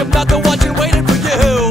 I'm not the one watching waiting for you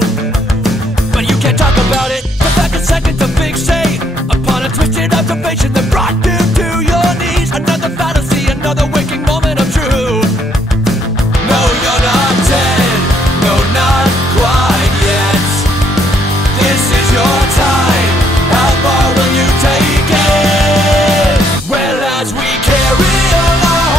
But you can't talk about it The fact is second to fixate Upon a twisted observation that brought you to your knees Another fantasy.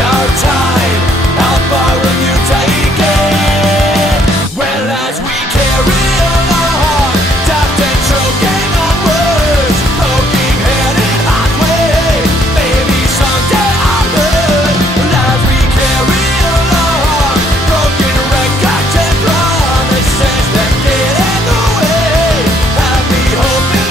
our time. How far will you take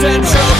potential